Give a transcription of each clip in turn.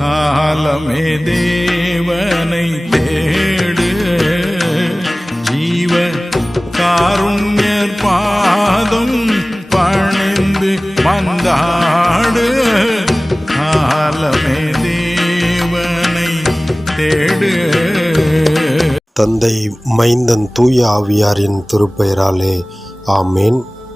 காலமே தேவனை தேடு. ஜீவ காருண்யர் பாதம் பணிந்து வந்தாடு காலமே தேவனை தேடு. தந்தை மைந்தன் தூய ஆவியாரின் திருப்பெயராலே ஆமேன்.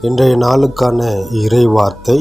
இன்றைய நாளுக்கான இறைவார்த்தை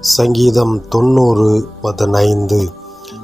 சங்கீதம் தொண்ணூறு பதினைந்து.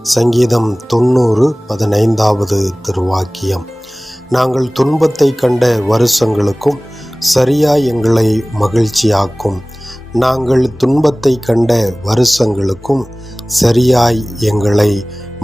சங்கீதம் தொண்ணூறு பதினைந்தாவது திருவாக்கியம். நாங்கள் துன்பத்தை கண்ட வருஷங்களுக்கும் சரியாய் எங்களை மகிழ்ச்சியாக்கும். நாங்கள் துன்பத்தை கண்ட வருஷங்களுக்கும் சரியாய் எங்களை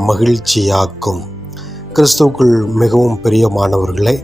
மகிழ்ச்சியாக்கும். கிறிஸ்துவுக்குள் மிகவும் பிரியமானவர்களே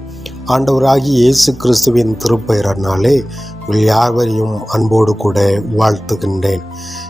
ஆண்டவராகி இயேசு கிறிஸ்துவின் திருப்பெயரனாலே உங்கள் யாவரையும் அன்போடு கூட வாழ்த்துகின்றேன்.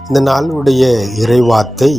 இந்த நாளுடைய இறைவார்த்தை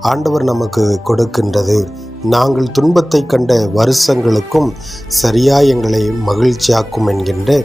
ஆண்டவர் நமக்கு கொடுக்கின்றது. நாங்கள் துன்பத்தை கண்ட வருஷங்களுக்கும் சரியா எங்களை மகிழ்ச்சியாக்கும் என்கின்ற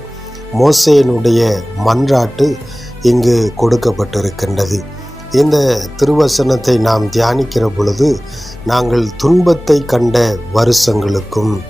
மோசையனுடைய மன்றாட்டு இங்கு கொடுக்கப்பட்டிருக்கின்றது. இந்த திருவசனத்தை நாம் தியானிக்கிற பொழுது நாங்கள் துன்பத்தை கண்ட வருஷங்களுக்கும்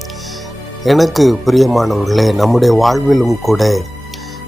எனக்கு பிரியமானவர்களே நம்முடைய வாழ்விலும் கூட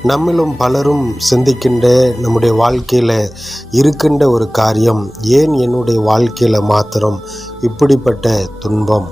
நம்மிலும் பலரும் சிந்திக்கின்ற நம்முடைய வாழ்க்கையில் இருக்கின்ற ஒரு காரியம் ஏன் என்னுடைய வாழ்க்கையில் மாத்திரம் இப்படிப்பட்ட துன்பம்?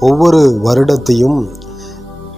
ஒவ்வொரு வருடத்தையும்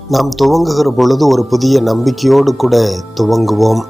நாம் துவங்குகிற பொழுது ஒரு புதிய நம்பிக்கையோடு கூட துவங்குவோம்.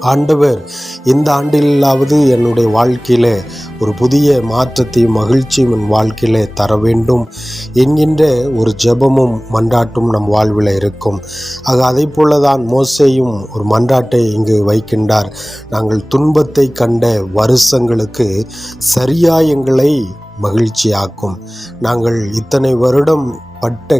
ஆண்டவர் இந்த ஆண்டிலாவது என்னுடைய வாழ்க்கையில் ஒரு புதிய மாற்றத்தையும் மகிழ்ச்சியும் என் வாழ்க்கையில் தர வேண்டும். என்கின்ற ஒரு ஜெபமும் மன்றாட்டும் நம் வாழ்வில் இருக்கும். ஆக அதை போல தான் மோசேயும் ஒரு மன்றாட்டை இங்கு வைக்கின்றார். நாங்கள் துன்பத்தை கண்ட வருஷங்களுக்கு சரியா எங்களை மகிழ்ச்சியாக்கும். நாங்கள் இத்தனை வருடம் பட்ட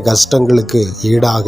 கஷ்டங்களுக்கு ஈடாக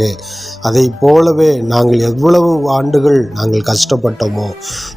அதை போலவே நாங்கள் எவ்வளவு ஆண்டுகள் நாங்கள் கஷ்டப்பட்டோமோ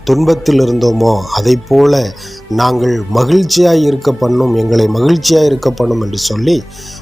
துன்பத்தில் இருந்தோமோ அதை போல நாங்கள் மகிழ்ச்சியாக இருக்க பண்ணும் எங்களை மகிழ்ச்சியாக இருக்க பண்ணும் என்று சொல்லி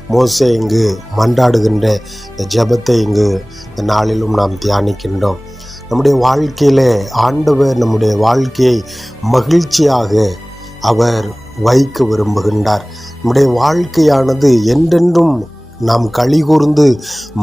மோசே இங்கு மன்றாடுகின்ற இந்த ஜெபத்தை இங்கு இந்த நாளிலும் நாம் தியானிக்கின்றோம். நம்முடைய வாழ்க்கையிலே ஆண்டவர் நம்முடைய வாழ்க்கையை மகிழ்ச்சியாக அவர் வைக்க விரும்புகின்றார். நம்முடைய வாழ்க்கையானது என்றென்றும் நாம் கழிகூர்ந்து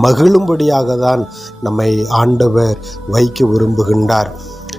மகிழும்படியாக தான் நம்மை ஆண்டவர் வைக்க விரும்புகின்றார்.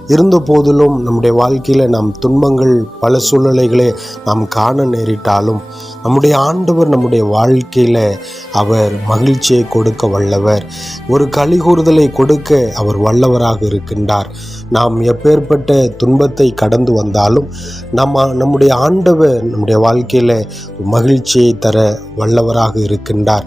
இருந்த போதிலும் நம்முடைய வாழ்க்கையில் நாம் துன்பங்கள் பல சூழ்நிலைகளை நாம் காண நேரிட்டாலும் நம்முடைய ஆண்டவர் நம்முடைய வாழ்க்கையில் அவர் மகிழ்ச்சியை கொடுக்க வல்லவர். ஒரு கலிகூறுதலை கொடுக்க அவர் வல்லவராக இருக்கின்றார். நாம் எப்பேற்பட்ட துன்பத்தை கடந்து வந்தாலும் நம்ம நம்முடைய ஆண்டவர் நம்முடைய வாழ்க்கையில் மகிழ்ச்சியை தர வல்லவராக இருக்கின்றார்.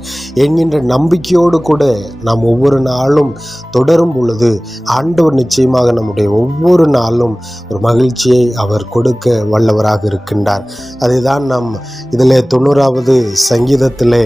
என்கின்ற நம்பிக்கையோடு கூட நாம் ஒவ்வொரு நாளும் தொடரும் பொழுது ஆண்டவர் நிச்சயமாக நம்முடைய ஒவ்வொரு நாளும் ஒரு மகிழ்ச்சியை அவர் கொடுக்க வல்லவராக இருக்கின்றார். அதுதான் நம் நாம் இதில் தொண்ணூறாவது சங்கீதத்திலே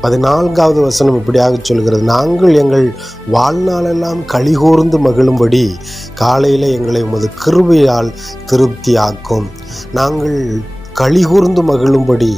பதினான்காவது வசனம் இப்படியாக சொல்கிறது. நாங்கள் எங்கள் வாழ்நாளெல்லாம் கலிகூர்ந்து மகிழும்படி காலையில் எங்களை உமது கிருபையால் திருப்தியாக்கும். நாங்கள் கழிகூர்ந்து மகிழும்படி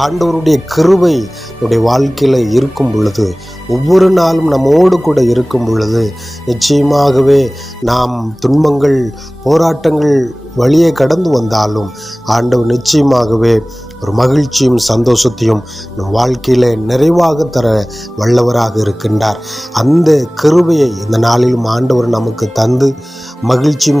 ஆண்டவருடைய கிருபை நம்முடைய வாழ்க்கையில் இருக்கும் பொழுது ஒவ்வொரு நாளும் நம்மோடு கூட இருக்கும் பொழுது நிச்சயமாகவே நாம் துன்பங்கள் போராட்டங்கள் வழியே கடந்து வந்தாலும் ஆண்டவர் நிச்சயமாகவே ஒரு மகிழ்ச்சியும் சந்தோஷத்தையும் நம் வாழ்க்கையில் நிறைவாக தர வல்லவராக இருக்கின்றார். அந்த கிருபையை இந்த நாளிலும் ஆண்டவர் நமக்கு தந்து மகிழ்ச்சியும்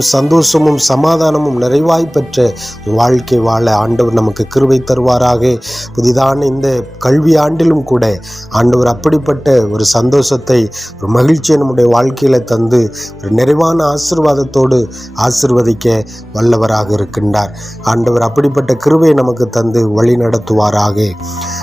சந்தோஷமும் சமாதானமும் நிறைவாய் பெற்ற வாழ்க்கை வாழ ஆண்டவர் நமக்கு கிருபை தருவாராக. புதிதான இந்த கல்வி ஆண்டிலும் கூட ஆண்டவர் அப்படிப்பட்ட ஒரு சந்தோஷத்தை ஒரு மகிழ்ச்சியை நம்முடைய வாழ்க்கையில் தந்து ஒரு நிறைவான ஆசிர்வாதத்தோடு ஆசிர்வதிக்க வல்லவராக இருக்கின்றார். ஆண்டவர் அப்படிப்பட்ட கிருபையை நமக்கு தந்து வழி நடத்துவாராக.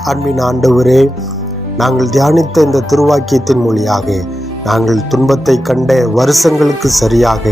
அன்பின் ஆண்டவரே நாங்கள் தியானித்த இந்த திருவாக்கியத்தின் மொழியாக நாங்கள் துன்பத்தை கண்ட வருஷங்களுக்கு சரியாக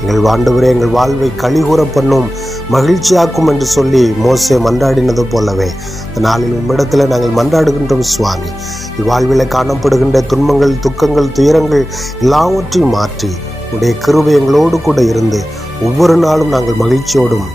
எங்கள் ஆண்டவரே எங்கள் வாழ்வை கழிகூற பண்ணும் மகிழ்ச்சியாக்கும் என்று சொல்லி மோசே மன்றாடினது போலவே இந்த நாளில் உம்மிடத்தில் நாங்கள் மன்றாடுகின்றோம் சுவாமி. இவ்வாழ்வில் காணப்படுகின்ற துன்பங்கள் துக்கங்கள் துயரங்கள் எல்லாவற்றையும் மாற்றி உடைய கிருபை எங்களோடு கூட இருந்து ஒவ்வொரு நாளும் நாங்கள் மகிழ்ச்சியோடும்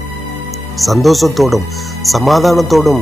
சந்தோஷத்தோடும் சமாதானத்தோடும்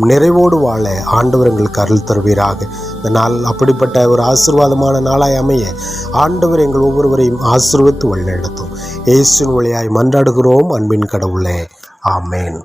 நிறைவோடு வாழ ஆண்டவர் எங்களுக்கு அருள் தருவீராக. இந்த நாள் அப்படிப்பட்ட ஒரு ஆசீர்வாதமான நாளாய் அமைய ஆண்டவர் எங்கள் ஒவ்வொருவரையும் ஆசீர்வத்து வழிநடத்தும். இயேசுவின் வழியாய் மன்றாடுகிறோம் அன்பின் கடவுளே. ஆமேன்.